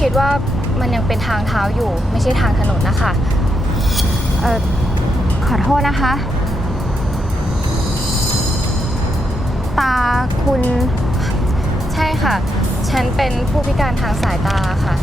คิดว่ามันยังเป็นทางเท้าอยู่ ไม่ใช่ทางถนนนะคะเออขอโทษนะคะ ตาคุณใช่ค่ะ ฉันเป็นผู้พิการทางสายตาค่ะ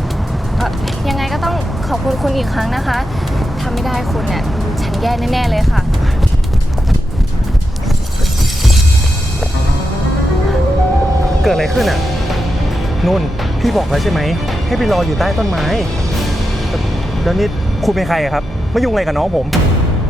เอ่อยังไงก็ต้องขอบคุณคุณอีกครั้งนะคะถ้าไม่ได้คุณเนี่ยฉันแย่แน่ๆเลยค่ะ เกิดอะไรขึ้นอะนุ่น พี่บอกแล้วใช่ไหม ให้ไปรออยู่ใต้ต้นไม้ แล้วแล้วนี่คุณเป็นใครอะครับมายุ่งอะไรกับน้องผม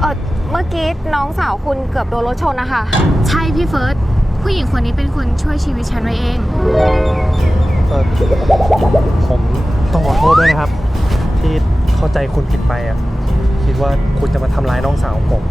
เออเมื่อกี้น้องสาวคุณเกือบโดนรถชนนะคะ ใช่พี่เฟิร์ส ผู้หญิงคนนี้เป็นคนช่วยชีวิตฉันไว้เอง เออผมต้องขอโทษด้วยนะครับ ที่เข้าใจคุณผิดไปอะคิดว่าคุณจะมาทำร้ายน้องสาวผม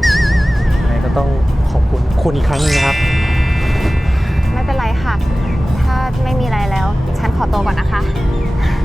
ยังไงก็ต้องขอบคุณคุณอีกครั้งหนึงนะครับ ไม่เป็นไรค่ะถ้า ไม่มีอะไรแล้ว ฉันขอตัวก่อนนะคะ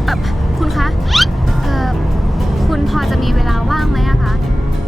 เอ่อคุณคะเอ่อคุณพอจะมีเวลาว่างไหมอะคะ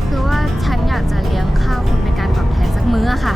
คือว่าฉันอยากจะเลี้ยงข้าวคุณเป็นการตอบแทนสักมื้ออะค่ะ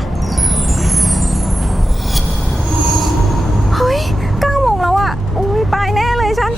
เฮ้ยเก้าโมงแล้วอะอุ้ยตายแน่เลยฉัน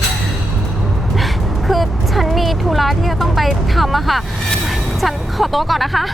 คือฉันมีธุระที่จะต้องไปทำอะค่ะ ฉันขอตัวก่อนนะคะ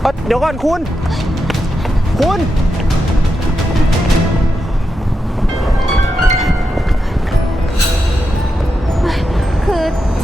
เอ้อเดี๋ยวก่อนคุณ คุณ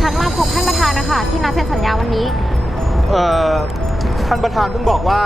ฉันมาพบท่านประธานนะคะที่นัดเซ็นสัญญาวันนี้ เอ่อ ท่านประธานเพิ่งบอกว่า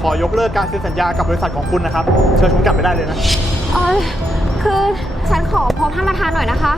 ขอยกเลิกการเซ็นสัญญากับบริษัทของคุณนะครับ เชิญคุณกลับไปได้เลยนะ เออคือฉันขอพบท่านประธานหน่อยนะคะ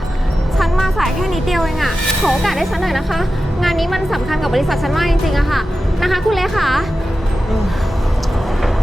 ฉันมาสายแค่นิดเดียวเองอะขอโอกาสให้ฉันหน่อยนะคะ งานนี้มันสำคัญกับบริษัทฉันมากจริงๆอะค่ะนะคะ คุณเลขา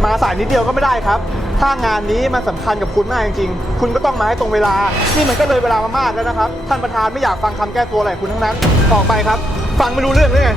มาสายนิดเดียวก็ไม่ได้ครับ ถ้างานนี้มันสำคัญกับคุณมากจริงๆ คุณก็ต้องมาให้ตรงเวลา นี่มันก็เลยเวลามามากแล้วนะครับ ท่านประธานไม่อยากฟังคำแก้ตัวอะไรของคุณทั้งนั้น ออกไปครับ ฟังไม่รู้เรื่องเลยไง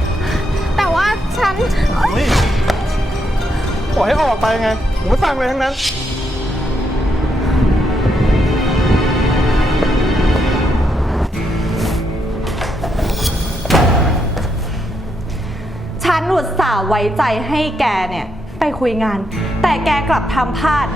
แต่ว่าฉันเฮ้ยปล่อยให้ออกไปไง ผมไม่ฟังเลยทั้งนั้นฉันอุตส่าห์ไว้ใจให้แกเนี่ย ไปคุยงาน แต่แกกลับทำพลาด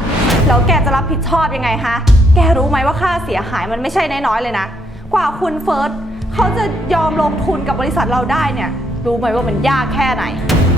แล้วแกจะรับผิดชอบยังไงฮะ แกรู้ไหมว่าค่าเสียหายมันไม่ใช่น้อยๆเลยนะ กว่าคุณเฟิร์สเขาจะยอมลงทุนกับบริษัทเราได้เนี่ย รู้ไหมว่ามันยากแค่ไหน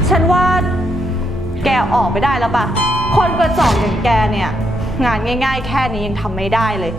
ฉันว่าแกออกไปได้แล้วปะคนกระจอกอย่างแกเนี่ย งานง่าย ๆ แค่นี้ยังทำไม่ได้เลย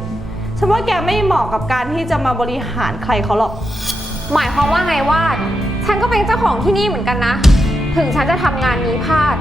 ฉันว่าแกไม่เหมาะกับการที่จะมาบริหารใครเขาหรอก หมายความว่าไงวาดฉันก็เป็นเจ้าของที่นี่เหมือนกันนะ ถึงฉันจะทำงานนี้พลาด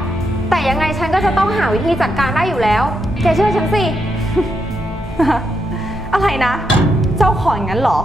แต่ยังไงฉันก็จะต้องหาวิธีจัดการได้อยู่แล้ว แกเชื่อฉันสิ อะไรนะ เจ้าของอย่างนั้นเหรอ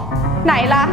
ไหนล่ะ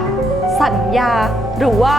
สัญญาหรือว่า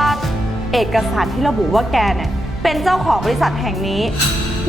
เอกสารที่ระบุว่าแกเนี่ยเป็นเจ้าของบริษัทแห่งนี้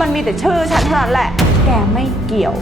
มันมีแต่ชื่อฉันเท่านั้นแหละ แกไม่เกี่ยว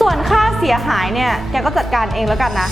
ส่วนค่าเสียหายเนี่ยแกก็จัดการเองแล้วกันนะ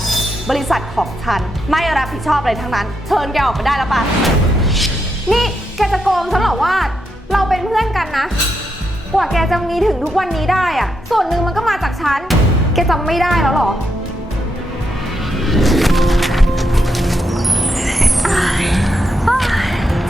บริษัทของฉันไม่รับผิดชอบอะไรทั้งนั้น เชิญแกออกไปได้แล้วปะนี่แกจะโกงฉันเหรอวาดเราเป็นเพื่อนกันนะ กว่าแกจะมีถึงทุกวันนี้ได้อะส่วนหนึ่งมันก็มาจากฉัน แกจำไม่ได้แล้วเหรอ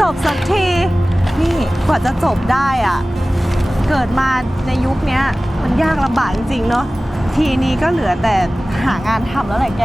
จบสักที นี่กว่าจะจบได้อะเกิดมาในยุคเนี้ย มันยากลำบากจริงๆเนาะทีนี้ก็เหลือแต่หางานทำแล้วแหละแก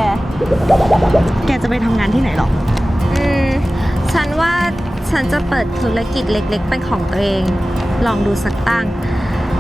แกจะไปทำงานที่ไหนหรอ อืม ฉันว่าฉันจะเปิดธุรกิจเล็กๆ เป็นของตัวเอง ลองดูสักตั้ง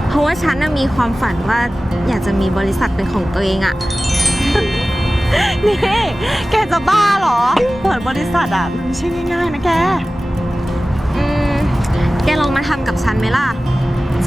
เพราะว่าฉันน่ะมีความฝันว่าอยากจะมีบริษัทเป็นของตัวเองอะนี่แกจะบ้าเหรอ เปิดบริษัทอะมันไม่ใช่ง่ายๆนะแก อืม แกลองมาทำกับฉันไหมล่ะ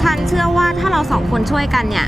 ฉันเชื่อว่าถ้าเราสองคนช่วยกันเนี่ย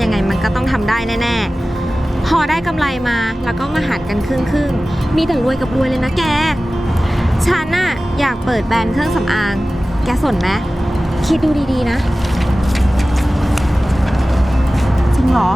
ยังไงมันก็ต้องทำได้แน่ๆ พอได้กำไรมาแล้วก็มาหารกันครึ่งๆ มีแต่รวยกับรวยเลยนะแก ฉันน่ะอยากเปิดแบรนด์เครื่องสำอาง แกสนไหม คิดดูดีๆนะ จริงเหรอ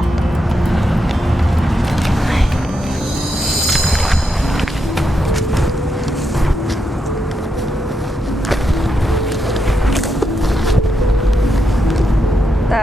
แต่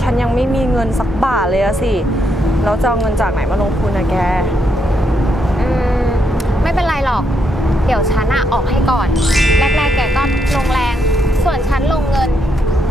ฉันยังไม่มีเงินสักบาทเลยอะสิ แล้วจะเอาเงินจากไหนมาลงทุนนะแก อืม ไม่เป็นไรหรอกหรอก เดี๋ยวฉันอะออกให้ก่อน แรกๆแกก็ลงแรง ส่วนฉันลงเงิน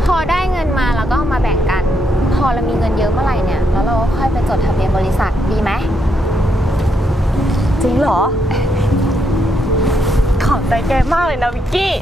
พอได้เงินมาแล้วก็เอามาแบ่งกัน พอ เงินเยอะเมื่อไหร่เนี่ย แล้วเราก็ค่อยไปจดทะเบียนบริษัทดีไหมจริงเหรอ ขอบใจแกมากเลยนะวิกกี้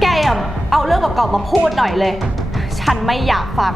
แกอย่าเอาเรื่องเก่าๆมาพูดหน่อยเลย ฉันไม่อยากฟัง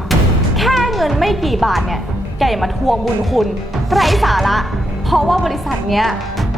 แค่เงินไม่กี่บาทเนี่ย แกอย่ามาทวงบุญคุณไร้สาระ เพราะว่าบริษัทเนี้ย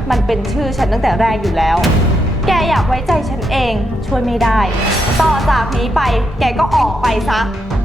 มันเป็นชื่อฉันตั้งแต่แรกอยู่แล้ว แกอยากไว้ใจฉันเองช่วยไม่ได้ ต่อจากนี้ไปแกก็ออกไปซะ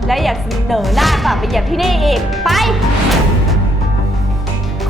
และอย่าเสนอหน้ากลับไปเหยียบที่นี่อีก ไป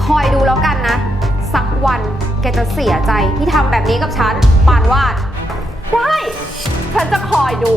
คอยดูแล้วกันนะ สักวันแกจะเสียใจที่ทำแบบนี้กับฉันปานวาด ได้ ฉันจะคอยดู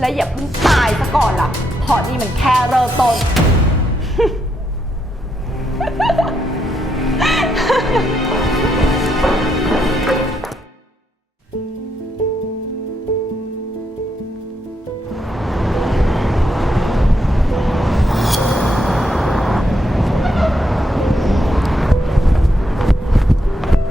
และอย่าเพิ่งตายซะก่อนล่ะเพราะนี่มันแค่เริ่มต้น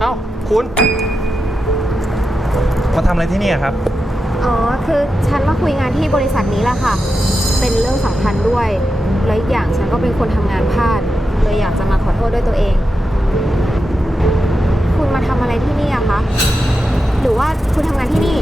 เอ้า คุณ มาทำอะไรที่นี่อะครับ อ๋อ คือฉันมาคุยงานที่บริษัทนี้แหละค่ะ เป็นเรื่องสำคัญด้วย และอีกอย่างฉันก็เป็นคนทำงาน โทษด้วยตัวเอง คุณมาทำอะไรที่นี่อะคะ หรือว่าคุณทำงานที่นี่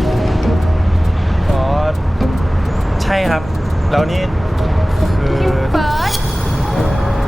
อ๋อ ใช่ครับ แล้วนี่คือเฟิร์ส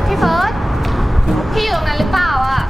พี่เฟิร์ส พี่อยู่ตรงนั้นหรือเปล่าอะ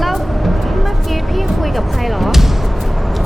แล้วเมื่อกี้พี่คุยกับใครเหรอ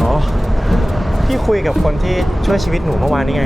อ๋อ พี่คุยกับคนที่ช่วยชีวิตหนูเมื่อวานนี้ไง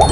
คุณ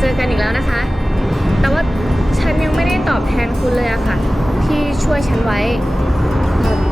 เราเจอกันอีกแล้วนะคะ แต่ว่าฉันยังไม่ได้ตอบแทนคุณเลยอะค่ะ ที่ช่วยฉันไว้เอ่อ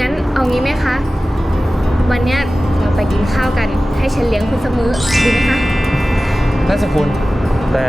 งั้นเอางี้ไหมคะ วันเนี้ยเราไปกินข้าวกัน ให้ฉันเลี้ยงคุณสักมื้อดีไหมคะ นั่นสิคุณ แต่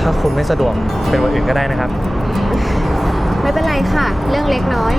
ถ้าคุณไม่สะดวกเป็นวันอื่นก็ได้นะครับ ไม่เป็นไรค่ะ เรื่องเล็กน้อย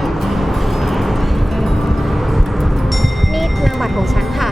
นี่นามบัตรของฉันค่ะ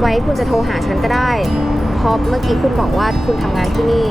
ไว้คุณจะโทรหาฉันก็ได้เพราะเมื่อกี้คุณบอกว่าคุณทำงานที่นี่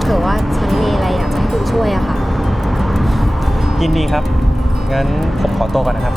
เผื่อว่าฉันมีอะไรอยากจะให้คุณช่วยอะค่ะ ยินดีครับ งั้นผมขอตัวก่อนนะครับ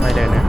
ไม่เดินนะ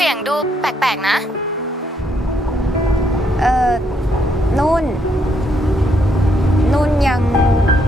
สียงดูแปลกๆนะ เออนุ่น นุ่นยัง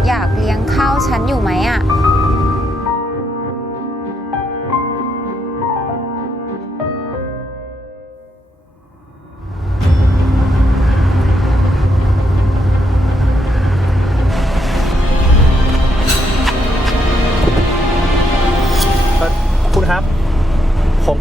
อยากเลี้ยงข้าวฉันอยู่ไหม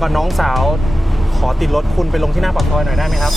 กับน้องสาวขอติดรถคุณไปลงที่หน้าปากซอยหน่อยได้ไหมครับ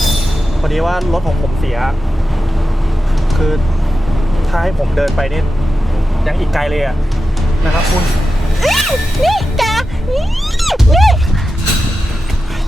พอดีว่ารถของผมเสีย คือถ้าให้ผมเดินไปนี่ยังอีกไกลเลยอะนะครับคุณ นี่แก นี่นี่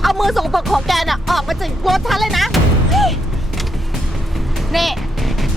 เอามือส่งปรกของแกน่ะออกมาจากรถฉันเลยนะเฮ้ยนี่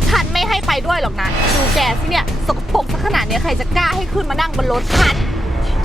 ฉันไม่ให้ไปด้วยหรอกนะ ดูแกสิเนี่ยสกปรกสักขนาดเนี้ยใครจะกล้าให้ขึ้นมานั่งบนรถฉัน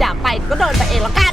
อยากไปก็เดินไปเองแล้วกัน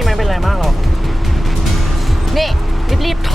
พี่ไม่เป็นไรมากหรอก นี่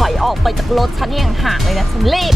อยออกไปจากรถฉันนี่ห่างๆเลยนะฉันรีบ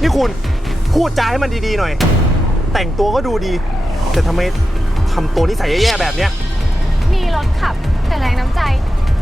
นี่คุณพูดจาให้มันดีๆหน่อย แต่งตัวก็ดูดี แต่ทำไมทำตัวนิสัยแย่ๆแบบเนี้ย มีรถขับ แต่แรงน้ำใจ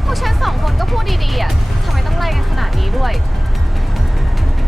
พวกฉันสองคนก็พูดดีๆอะทำไมต้องไล่กันขนาดนี้ด้วย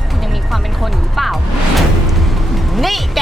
คุณยังมีความเป็นคนอยู่หรือเปล่า นี่แก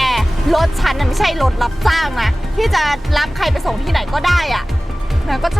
รถฉันน่ะไม่ใช่รถรับจ้างนะ ที่จะรับใครไปส่งที่ไหนก็ได้อะงั้นก็เ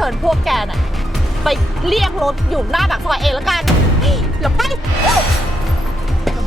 ชิญพวกแกน่ะไปเรียกรถอยู่หน้าปากซอยเองแล้วกันแล้วไป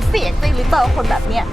เสียงจริงหรือเจอคนแบบเนี้ย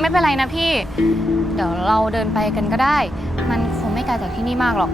ไม่เป็นไรนะพี่ เดี๋ยวเราเดินไปกันก็ได้ มันคงไม่ไกลจากที่นี่มากหรอก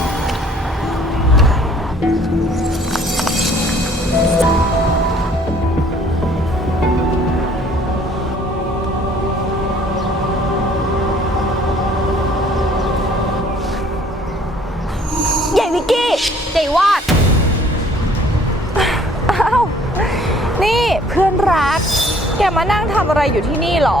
เหรอ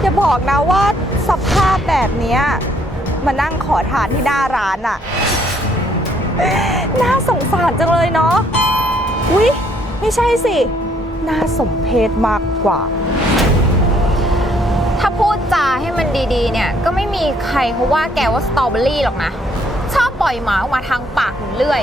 อย่าบอกนะว่าสภาพแบบเนี้ยมานั่งขอทานที่หน้าร้านอะน่าสงสารจังเลยเนาะอุ๊ยไม่ใช่สิ น่าสมเพชมากกว่า ถ้าพูดจาให้มันดีๆ เนี่ย ก็ไม่มีใครเขาว่าแกว่าสตรอเบอรี่หรอกนะ ชอบปล่อยหมาออกมาทางปากอยู่เรื่อย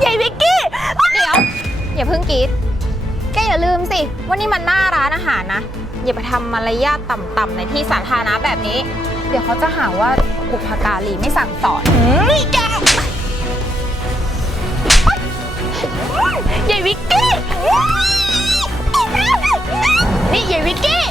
ใหญ่วิกกี้ เดี๋ยว อย่าเพิ่งกรีดแกอย่าลืมสิว่านี่มันหน้าร้านอาหารนะ อย่าไปทำมารยาทต่ำๆในที่สาธารณะแบบนี้ เดี๋ยวเขาจะหาว่าบุพการีไม่สั่งสอนนี่แกใหญ่วิกกี้ นี่ใหญ่วิกกี้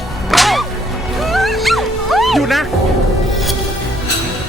หยุดนะ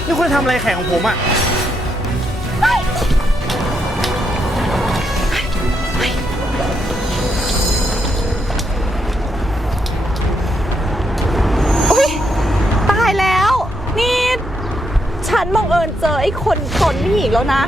นี่คุณทำอะไรแข่งของผมอะ ฉันบังเอิญเจอไอ้คนตนนี่อีกแล้วนะ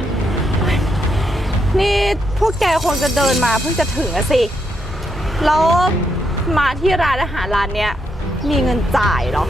นี่พวกแกคงจะเดินมาเพิ่งจะถึงอะสิ แล้วมาที่ร้านอาหารร้านเนี้ยมีเงินจ่ายเหรอ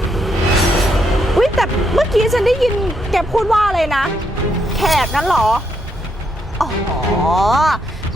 อุ๊ยแต่เมื่อกี้ฉันได้ยินแกพูดว่าอะไรนะ แขกนั้นเหรอ อ๋อ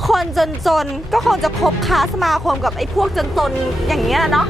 คนจนๆก็คงจะคบค้าสมาคมกับไอ้พวกจนๆอย่างเงี้ยเนาะ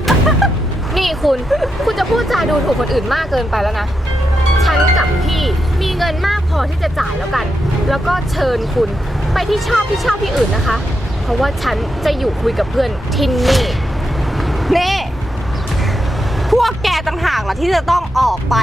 นี่คุณ คุณจะพูดจาดูถูกคนอื่นมากเกินไปแล้วนะ ฉันกับพี่มีเงินมากพอที่จะจ่ายแล้วกัน แล้วก็เชิญคุณไปที่ชอบที่ชอบที่อื่นนะคะ เพราะว่าฉันจะอยู่คุยกับเพื่อนที่นี่ นี่พวกแกต่างหากล่ะที่จะต้องออกไป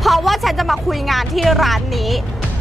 เพราะว่าฉันจะมาคุยงานที่ร้านนี้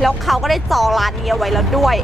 แล้วเขาก็ได้จองร้านนี้เอาไว้แล้วด้วย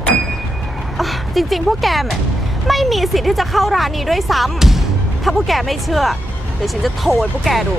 อะจริงๆ พวกแกเนี่ยไม่มีสิทธิ์ที่จะเข้าร้านนี้ด้วยซ้ำถ้าพวกแกไม่เชื่อเดี๋ยวฉันจะโทรให้พวกแกดู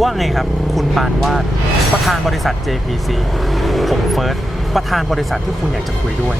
ว่าไงครับ คุณปานวาด ประธานบริษัท JPC ผมเฟิร์สประธานบริษัทที่คุณอยากจะคุยด้วย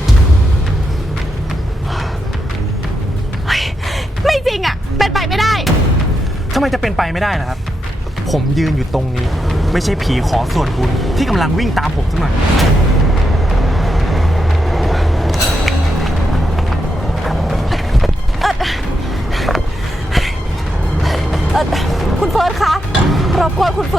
ไม่จริงอะ เป็นไปไม่ได้ ทำไมจะเป็นไปไม่ได้ล่ะครับ ผมยืนอยู่ตรงนี้ ไม่ใช่ผีขอส่วนบุญที่กำลังวิ่งตามผมสักหน่อย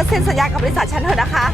ร์สเซ็นสัญญากับบริษัทฉันเถอะนะคะ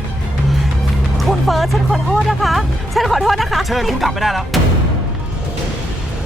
คุณเฟิร์สฉันขอโทษนะคะ ฉันขอโทษนะคะ เชิญคุณกลับไปได้แล้ว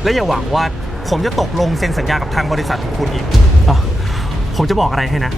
และอย่าหวังว่าผมจะตกลงเซ็นสัญญากับทางบริษัทของคุณอีกออผมจะบอกอะไรให้นะ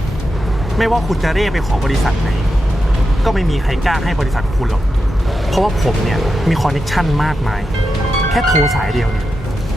ไม่ว่าคุณจะเรียกไปขอบริษัทไหน ก็ไม่มีใครกล้าให้บริษัทของคุณหรอก เพราะว่าผมเนี่ยมีคอนเนคชั่นมากมาย แค่โทรสายเดียวเนี่ย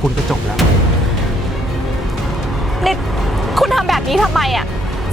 คุณก็จบแล้ว นี่คุณทำแบบนี้ทำไมอะ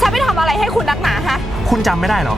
ฉันไม่ทำอะไรให้คุณนักหนาฮะ คุณจำไม่ได้เหรอ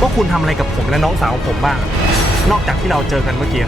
ว่าคุณทำอะไรกับผมและน้องสาวของผมบ้าง นอกจากที่เราเจอกันเมื่อกี้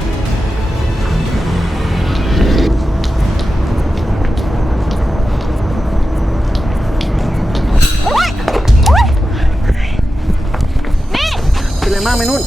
นี่ เป็นไรมากไหมนุ่น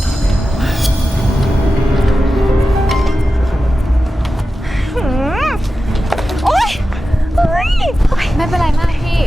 อุ้ยอุ้ยไม่เป็นไรมากพี่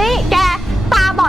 นี่แก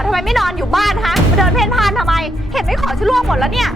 ทำไมไม่นอนอยู่บ้านฮะมาเดินเพ่นพ่านทำไม เห็นไหม่ขอชื่อล่วงหมดแล้วเนี่ย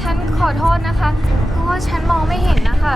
ฉันขอโทษนะคะ เพราะว่าฉันมองไม่เห็นนะคะ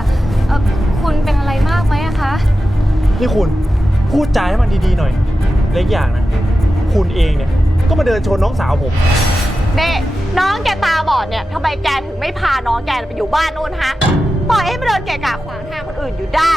เออคุณเป็นอะไรมากไหมอะคะ นี่คุณพูดจาให้มันดีๆหน่อย เล็กอย่างนะ คุณเองเนี่ย ก็มาเดินชนน้องสาวผม เน่น้องแกตาบอดเนี่ยทำไมแกถึงไม่พาน้องแกไปอยู่บ้านนู่นฮะ ปล่อยให้มาเดินเกะกะขวางทางคนอื่นอยู่ได้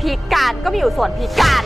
พิการก็ไปอยู่ส่วนพิการ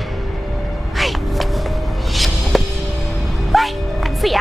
สีย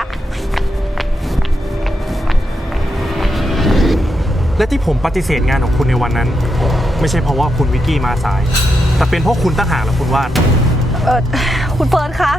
และที่ผมปฏิเสธงานของคุณในวันนั้น ไม่ใช่เพราะว่าคุณวิกกี้มาสาย แต่เป็นเพราะคุณตั้งหากแหละคุณวาด เออคุณเฟิร์นคะ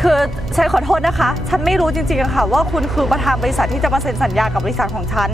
คือฉันขอโทษนะคะ ฉันไม่รู้จริงๆอะค่ะ ว่าคุณคือประธานบริษัทที่จะมาเซ็นสัญญากับบริษัทของฉัน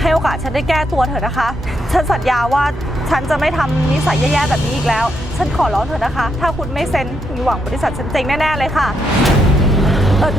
ให้โอกาสฉันได้แก้ตัวเถอะนะคะ ฉันสัญญาว่าฉันจะไม่ทำนิสัยแย่ๆแบบนี้อีกแล้ว ฉันขอร้องเถอะนะคะ ถ้าคุณไม่เซ็นมีหวังบริษัทฉันเจ๊งแน่ๆเลยค่ะ เออ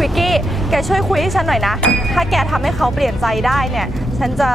วิกกี้ แกช่วยคุยให้ฉันหน่อยนะ ถ้าแกทำให้เขาเปลี่ยนใจได้เนี่ย ฉันจะ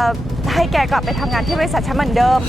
ให้แกกลับไปทำงานที่บริษัทฉันเหมือนเดิม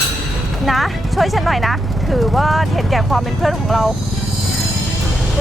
นะ ช่วยฉันหน่อยนะ ถือว่าเห็นแก่ความเป็นเพื่อนของเรา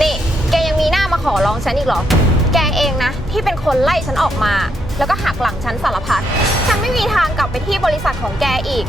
นี่แกยังมีหน้ามาขอร้องฉันอีกเหรอ แกเองนะ ที่เป็นคนไล่ฉันออกมา แล้วก็หักหลังฉันสารพัด ฉันไม่มีทางกลับไปที่บริษัทของแกอีก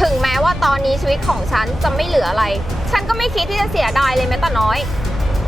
ถึงแม้ว่าตอนนี้ชีวิตของฉันจะไม่เหลืออะไร ฉันก็ไม่คิดที่จะเสียดายเลยแม้แต่น้อย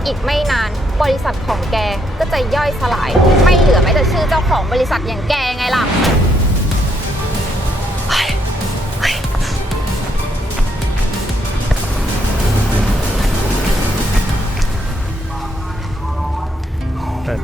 อีกไม่นาน บริษัทของแกก็จะย่อยสลาย ไม่เหลือแม้แต่ชื่อเจ้าของบริษัทอย่างแกไงล่ะ แต่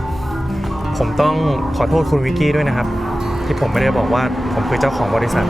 ผมต้องขอโทษคุณวิกกี้ด้วยนะครับ ที่ผมไม่ได้บอกว่าผมคือเจ้าของบริษัท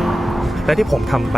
และที่ผมทำไป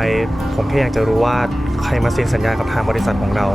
ผมแค่อยากจะรู้ว่าใครมาเซ็นสัญญากับทางบริษัทของเรา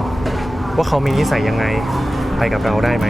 ว่าเขามีนิสัยยังไง ไปกับเราได้ไหม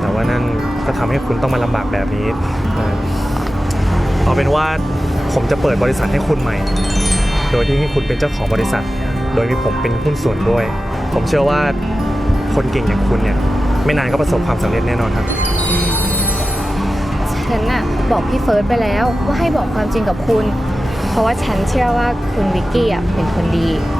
แต่ว่านั่นก็ทำให้คุณต้องมาลำบากแบบนี้ เอาเป็นว่าผมจะเปิดบริษัทให้คุณใหม่ โดยที่ให้คุณเป็นเจ้าของบริษัท โดยมีผมเป็นหุ้นส่วนด้วย ผมเชื่อว่าคนเก่งอย่างคุณเนี่ย ไม่นานก็ประสบความสำเร็จแน่นอนครับฉันน่ะบอกพี่เฟิร์สไปแล้วว่าให้บอกความจริงกับคุณ เพราะว่าฉันเชื่อว่าคุณวิกกี้อะเป็นคนดี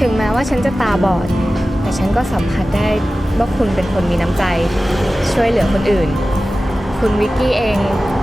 ถึงแม้ว่าฉันจะตาบอด แต่ฉันก็สัมผัสได้ ว่าคุณเป็นคนมีน้ำใจ ช่วยเหลือคนอื่น คุณวิกกี้เอง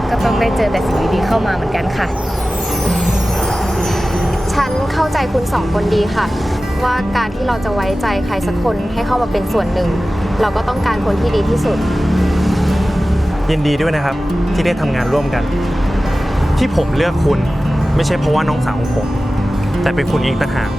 ก็ต้องได้เจอแต่สิ่งดีๆเข้ามาเหมือนกันค่ะ ฉันเข้าใจคุณสองคนดีค่ะ ว่าการที่เราจะไว้ใจใครสักคนให้เข้ามาเป็นส่วนหนึ่ง เราก็ต้องการคนที่ดีที่สุด ยินดีด้วยนะครับที่ได้ทำงานร่วมกัน ที่ผมเลือกคุณไม่ใช่เพราะว่าน้องสาวของผม แต่เป็นคุณเองต่างหาก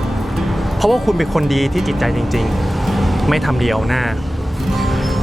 เพราะว่าคุณเป็นคนดีที่จิตใจจริง ๆ ไม่ทำเดียวหน้า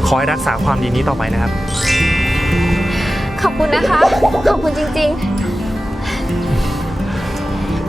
ขอให้รักษาความดีนี้ต่อไปนะครับ ขอบคุณนะคะ ขอบคุณจริง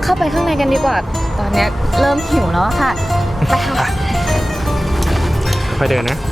เข้าไปข้างในกันดีกว่า ตอนเนี้ยเริ่มหิวแล้วอะค่ะ ไปค่ะ ไปเดินนะๆ